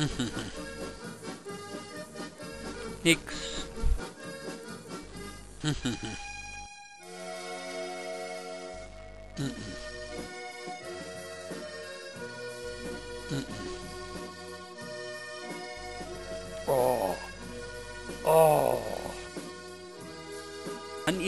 Nix.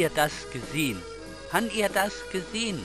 Ihr das gesehen? Han ihr das gesehen?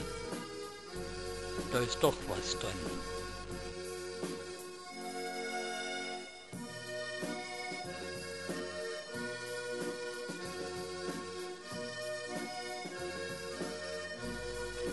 Da ist doch was drin.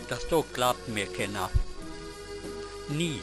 Das doch glaubt mir keiner. Nie.